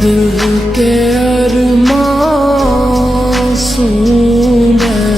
दिल के अरमासूम में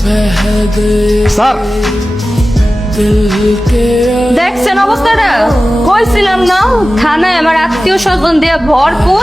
बह गए স্যার दिल के দেখছেন অবস্থাটা কইছিলাম না থানায় আমার আত্মীয় স্বজন দিয়ে ভরপুর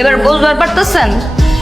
এবার বুঝবার পারতেছেন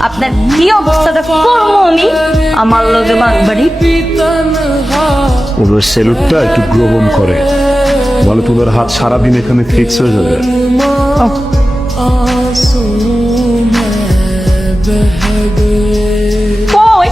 আপনার কি অবস্থাটা করবো আমি আমার লোকে বাড়ি तन्हा ওদের সেলুটটা একটু গ্রহণ করে বলে তোদের হাত সারাদিন এখানে ফিক্স হয়ে যাবে आंसू में बह गए কই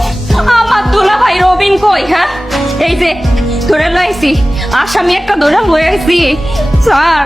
আমার দুলা ভাই রবিন কই হ্যাঁ এই যে ধরে লাইছি আসামি একটা ধরে লয়ে আইছি স্যার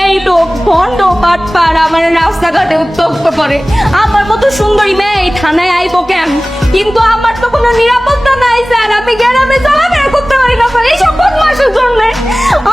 এই লোক ভণ্ড পাটপার আমার রাস্তাঘাটে উত্তক্ত করে আমার মতো সুন্দরী মেয়ে এই থানায় আইবো কেন কিন্তু আমার তো কোনো নিরাপত্তা নাই স্যার আমি গ্রামে চলাফেরা করতে পারি না স্যার এইসব বদমাসের জন্য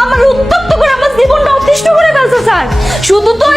আমার উত্তপ্ত করে আমার জীবনটা অতিষ্ঠ করে ফেলছে স্যার শুধু তো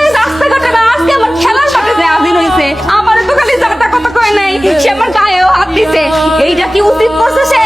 উচিত করতেছে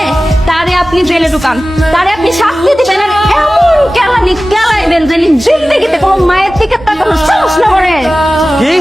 তারে আপনি জেলে ঢুকান। তারে আপনি শাস্তি দিবেন। আর এমন কেলানি কেলাইবেন যে জিন্দগিতে কোনো মায়ের দিকে তাকানো সাহস না করে। কি?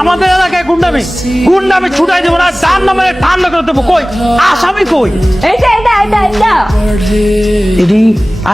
আমাদের এলাকায় গুন্ডামি। গুন্ডামি ছুটাই দেবো না তার নামে ঠান্ডা করে দেবো। কই? আসামি কই? এইটা এইটা এইটা এইটা এটি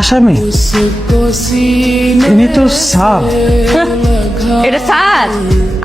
আসামি? ইনি তো সাপ এটা সাপ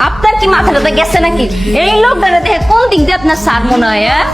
আপনার কি মাথাটা তো গেছে নাকি? এই লোকটা দেখে কোন দিক দিয়ে আপনার স্যার মনে হয় হ্যাঁ?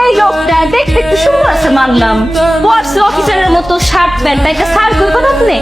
এই লোকটা দেখতে একটু সুন্দর আছে মানলাম। অফিসারের মতো শার্ট প্যান্ট এটা স্যার করবেন আপনি?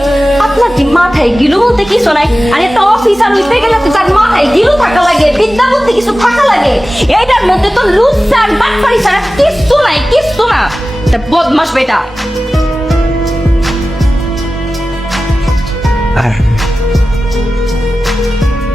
আপনার কি মাথায় গিলু বলতে কিছু নাই? আর একটা অফিসার হইতে গেলে তো তার মাথায় গিলু থাকা লাগে, বিদ্যা বলতে কিছু থাকা লাগে। এইটার মধ্যে তো লুজ স্যার বাটপারি ছাড়া কিচ্ছু নাই কিচ্ছু না। এটা বদমাস বেটা।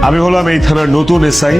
আমি হলাম এই থানার নতুন এসআই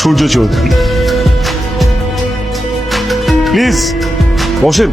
সূর্য চৌধুরী। প্লিজ বসেন।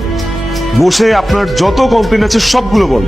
বসে আপনার যত কমপ্লেন আছে সবগুলো বল।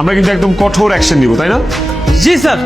আমরা কিন্তু একদম কঠোর অ্যাকশন নিব তাই না? জি স্যার।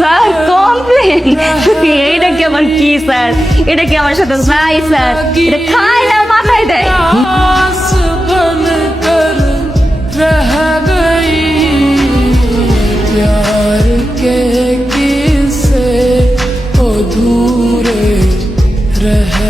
স্যার কমপ্লেন এটা কেমন কি স্যার? এটা কি আমার সাথে স্যার? এটা খায় না মাথায় দেয়। अधूरे रह